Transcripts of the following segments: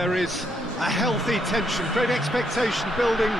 There is a healthy tension, great expectation building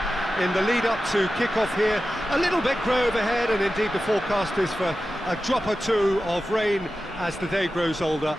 in the lead up to kick-off here. A little bit grey overhead, and indeed the forecast is for a drop or two of rain as the day grows older.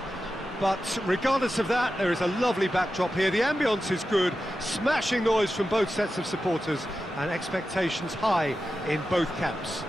But regardless of that, there is a lovely backdrop here. The ambience is good, smashing noise from both sets of supporters, and expectations high in both camps.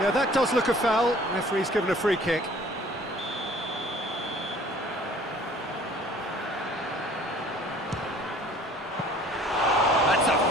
Yeah, that does look a foul. Referee's given a free kick.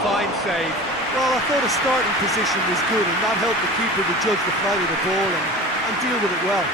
Fine save. Well, I thought his starting position was good and that helped the keeper to judge the flight of the ball and, and deal with it well.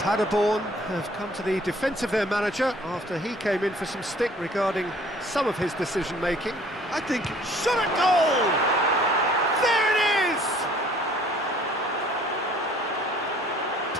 Paderborn have come to the defence of their manager after he came in for some stick regarding some of his decision-making. I think, shot a goal! There it is!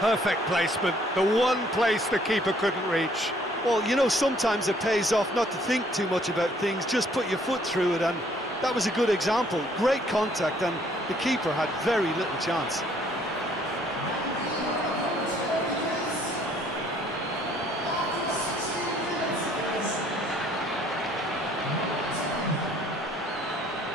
Perfect placement, the one place the keeper couldn't reach. Well, you know, sometimes it pays off not to think too much about things, just put your foot through it, and that was a good example. Great contact, and the keeper had very little chance.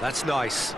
That's nice.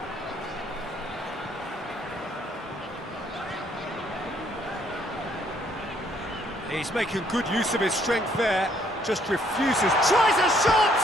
He's making good use of his strength there, just refuses, tries a shot!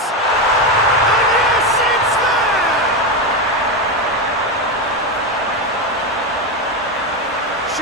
And yes, it's there!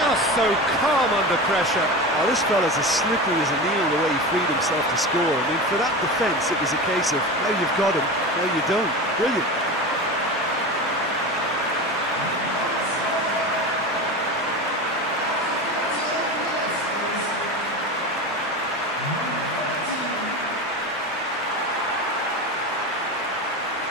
Just so calm under pressure. Oh, this fella's as slippery as a needle the way he freed himself to score. I mean, for that defence, it was a case of, now you've got him, now you don't. Brilliant.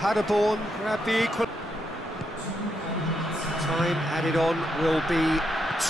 Paderborn grab the equal. Time added on will be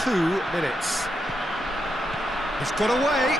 two minutes. He's got away,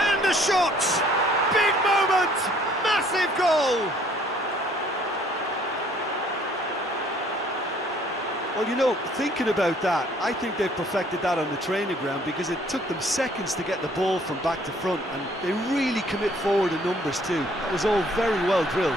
and a shot! Big moment! Massive goal! Well, you know, thinking about that, I think they've perfected that on the training ground because it took them seconds to get the ball from back to front, and they really commit forward in numbers too. That was all very well drilled.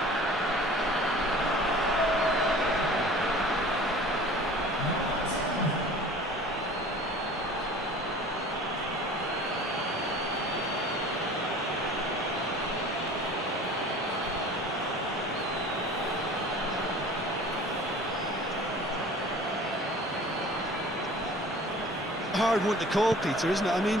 Hard one to call, Peter, isn't it? I mean,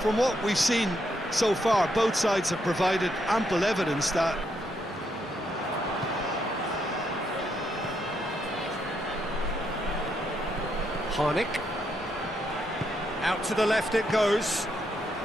from what we've seen so far, both sides have provided ample evidence that Harnik. Out to the left it goes.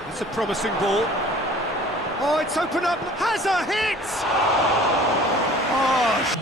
It's a promising ball. Oh, it's opened up. Has a hit! Oh,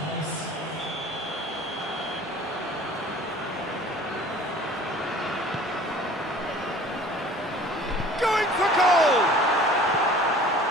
going for goal!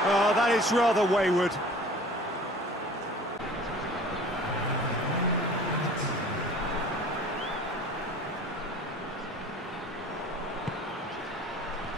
Oh, that is rather wayward.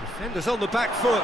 Defenders on the back foot,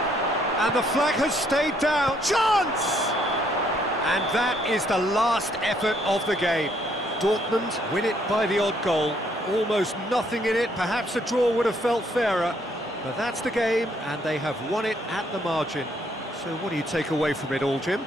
and the flag has stayed down. Chance! And that is the last effort of the game. Dortmund win it by the odd goal. Almost nothing in it. Perhaps a draw would have felt fairer. But that's the game, and they have won it at the margin. So what do you take away from it all, Jim?